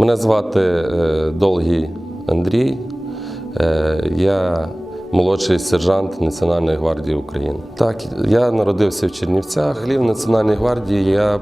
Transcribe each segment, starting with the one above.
Мене звати е, Долгий Андрій. Е, Я молодший сержант Національної гвардії України. Так, я народився в Чернівцях. Взагалі в Національній гвардії я е,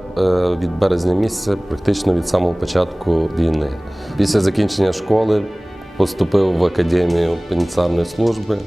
від березня місяця, практично від самого початку війни. Після закінчення школи поступив в академію пенітенціарної служби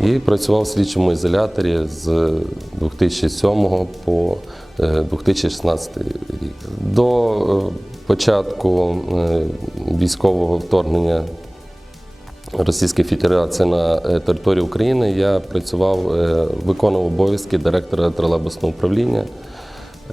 і працював в слідчому ізоляторі з 2007 по е, 2016 рік. До е, початку е, військового вторгнення Російської Федерації на е, території України я працював, е, виконував обов'язки директора тролейбусного управління,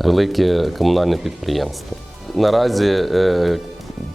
велике комунальне підприємство. Наразі е,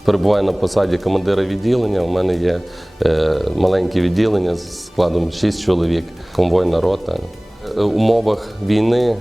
перебуваю на посаді командира відділення. У мене є е, маленьке відділення з складом 6 чоловік, конвойна рота. Е, В умовах війни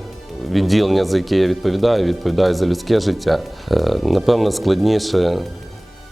відділення, за яке я відповідаю, відповідаю за людське життя. Е, Напевно, складніше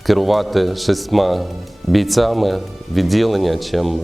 керувати шістьма бійцями відділення, чим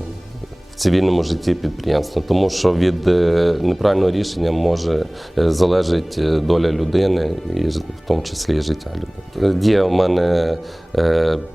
цивільному житті підприємства, тому що від е, неправильного рішення може е, залежить е, доля людини, і в тому числі і життя людини. Є у мене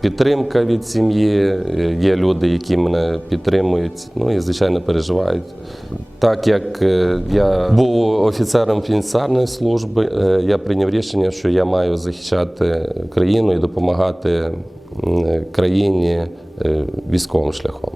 підтримка від сім'ї, є люди, які мене підтримують, ну і звичайно переживають. Так як я був офіцером пенітенціарної служби, я прийняв рішення, що я маю захищати країну і допомагати країні військовим шляхом,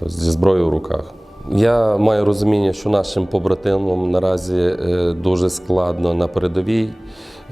тобто зі зброєю в руках. Я маю розуміння, що нашим побратимам наразі е, дуже складно на передовій,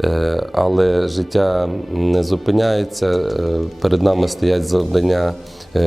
е, але життя не зупиняється. Е, Перед нами стоять завдання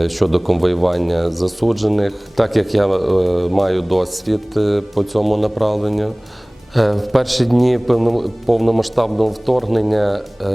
щодо конвоювання засуджених. Так як я маю досвід по цьому направленню. Е, В перші дні повномасштабного вторгнення, е,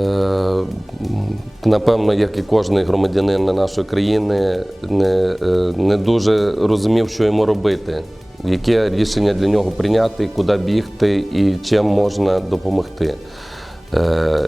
напевно, як і кожен громадянин нашої країни, не, е, не дуже розумів, що йому робити, яке рішення для нього прийняти, куди бігти і чим можна допомогти.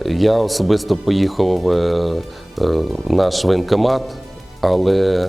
Я особисто поїхав в наш воєнкомат, але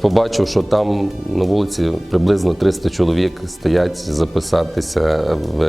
Побачив, що там на вулиці приблизно 300 чоловік стоять записатися в,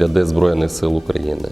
ряди Збройних сил України.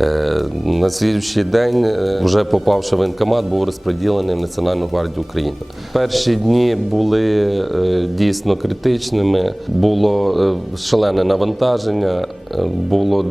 Е, На слідчий день, е, вже попавши в воєнкомат, був розподілений в Національну гвардію України. Перші дні були е, дійсно критичними, було е, шалене навантаження, е, було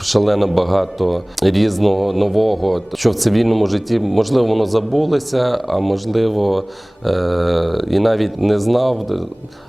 шалено багато різного нового, що в цивільному житті можливо воно забулося, а можливо е, і навіть не знав,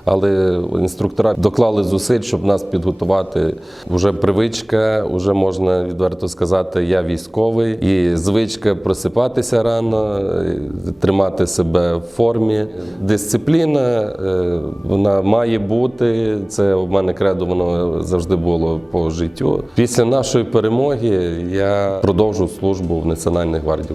але інструктора доклали зусиль, щоб нас підготувати. Вже привичка, вже можна відверто сказати, я військовий, і звичка просипатися рано, е, тримати себе в формі. Дисципліна е, вона має бути. Це в мене кредо воно завжди було по життю. Після нашої перемоги я продовжу службу в Національній гвардії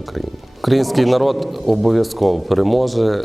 України. Український народ обов'язково переможе.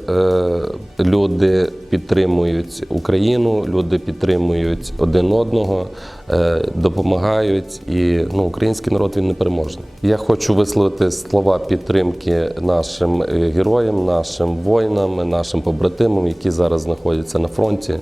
Е, Люди підтримують Україну, люди підтримують один одного, е, допомагають. І ну, український народ він не переможний. Я хочу висловити слова підтримки нашим е, героям, нашим воїнам, нашим побратимам, які зараз знаходяться на фронті.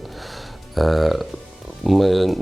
Ми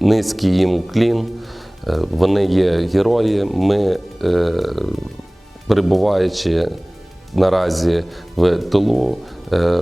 низький їм уклін. Е, Вони є герої. Ми, е, перебуваючи наразі в тилу, е,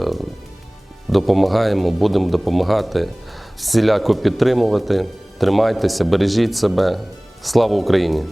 допомагаємо, будемо допомагати, всіляко підтримувати. Тримайтеся, бережіть себе. Слава Україні!